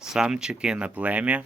самчики на плем'я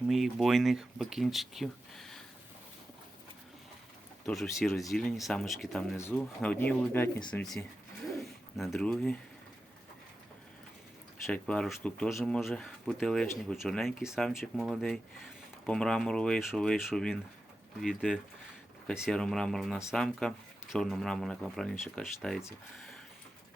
моїх бойних бакінчиків. Теж всі розділені, самочки там внизу. На одній голубятні самці, на другій. Ще пару штук теж може бути лишніх. Ось чорненький самчик молодий. По мрамору вийшов, вийшов він від е, сіро-мраморна самка. Чорно-мраморна, як вам правильніше читається.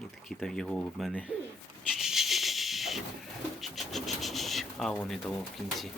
І такий там голуб в мене. А вони там в кінці.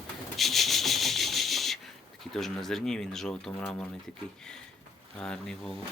Такий теж на зерні, він жовто-мраморний такий гарний голуб.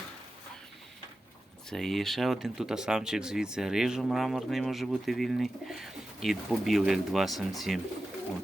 Це є ще один тут самчик звідси рижо-мраморний може бути вільний. І по білих два самці.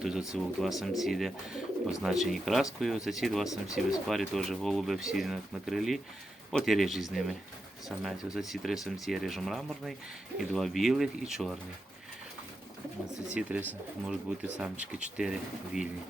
Ось оце два самці йде позначені краскою. Це ці два самці без парі теж голуби всі на, на крилі. От і рижі з ними. Самець. Ось ці три самці є рижо-мраморний, і два білих і чорний. Ці три можуть бути самчики, чотири вільні.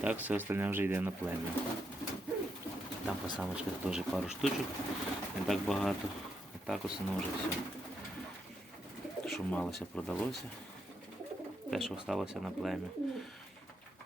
Так, все остальне вже йде на плем'я. Там по самочках теж пару штучок, не так багато. А так основно вже все. Що малося, продалося. Те, що сталося на плем'я.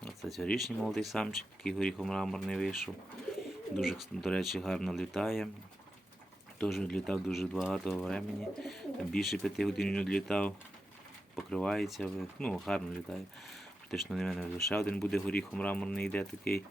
Оце цьогорічний молодий самчик, який горіхом мраморний вийшов. Дуже, до речі, гарно літає. Теж відлітав дуже багато времени. Більше п'яти годин відлітав. Покривається, ну, гарно літає. Практично не мене. Ще один буде горіхом мраморний йде такий.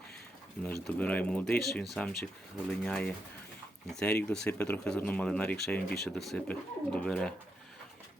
Наш добирає молодийший, він самчик линяє. І цей рік досипе трохи зерном, але на рік ще він більше досипе, добере.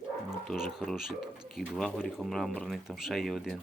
Ну, теж хороший. Таких два горіхомраморних, там ще є один.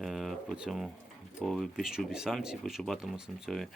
Е, по цьому по піщубі самці, по чубатому самцьові.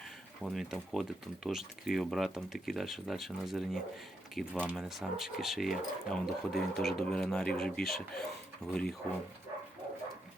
Вон він там ходить, там теж такий обрат, там такі далі, далі на зерні. Такі два в мене самчики ще є. А він доходить, він теж до беринарів вже більше горіху.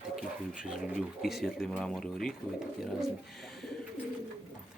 Таких я щось люблю, такі світлі мрамори горіхові, такі різні.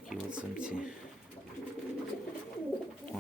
Такі от самці.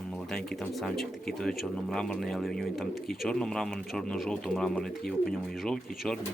Вон молоденький там самчик, такий той чорномраморний, але в нього там такий чорномраморний, чорно-жовто-мраморний, такий по ньому і жовті, і чорні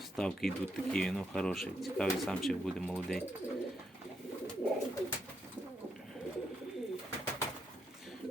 вставки йдуть такі, ну хороший, цікавий самчик буде молодий.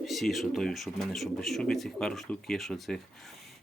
Всі, що той, щоб в мене що без щубі, цих пару штук є, що цих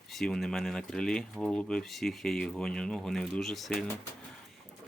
всі вони в мене на крилі голуби, всіх я їх гоню, ну гонив дуже сильно.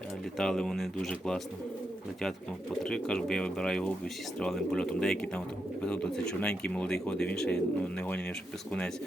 Е, Літали вони дуже класно. Летять по три, кажу, бо я вибираю голубів всі з польотом. Деякі там от, це чорненький молодий ходить, він ще ну, не гоняний, що пескунець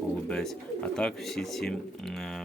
голубець. А так всі ці е,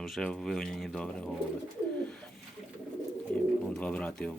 вже вигоняні добре голуби. Ну, два брати його.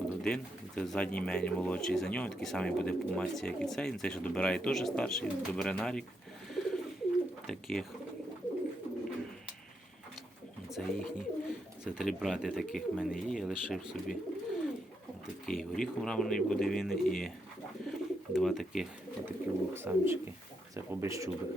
От один, це задній мені молодший за нього, такий самий буде по масці, як і цей. Цей ще добирає теж старший, добере на рік таких. Це їхні. Це три брати таких в мене є, я лишив собі. Такий горіх мраморний буде він і два таких отакі самчики. Це по безчубих.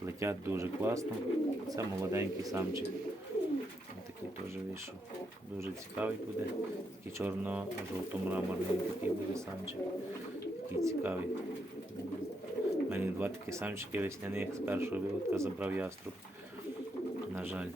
Летять дуже класно. Це молоденький самчик. Такий теж вийшов. Дуже цікавий буде. Такий чорно-жовто-мраморний такий буде самчик. Такий цікавий. У мене два такі самчики весняних з першого виводка забрав яструб. На жаль.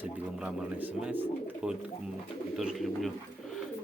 Це біломраморний самець. Такого теж люблю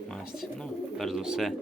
масть. Ну, перш за все,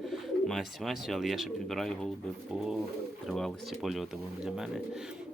масть масті, але я ще підбираю голуби по тривалості польоту. Бо для мене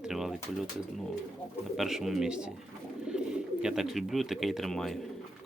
тривалий польот ну, на першому місці. Я так люблю, таке і тримаю.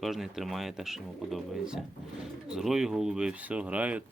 Кожен тримає те, що йому подобається. З грою голуби, все грають,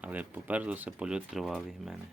але поперш за все польот тривалий в мене.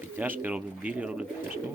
Підтяжки роблять, білі роблять підтяжки.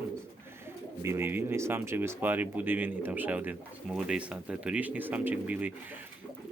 Білий вільний самчик без парі буде він, і там ще один молодий сам, це торічний самчик білий,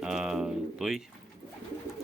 а той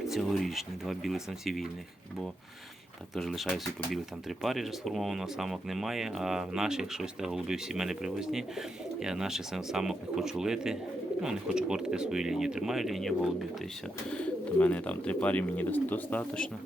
цьогорічний, два білі самці вільних. Бо так теж лишаюся по білих там три пари вже сформовано, самок немає, а в наших щось та голуби всі мене привозні. Я наших самок не хочу лити, ну не хочу портити свою лінію. Тримаю лінію голубів, та все. То мене там три пари мені достатньо.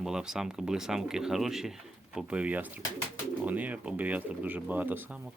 Була б самка, були самки хороші, побив яструб. Вони побив яструб дуже багато самок.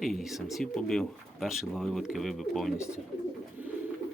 І самців побив. Перші два виводки вибив повністю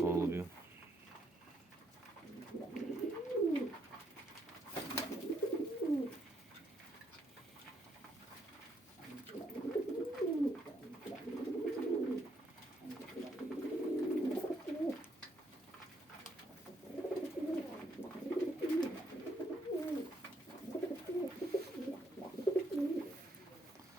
голубів.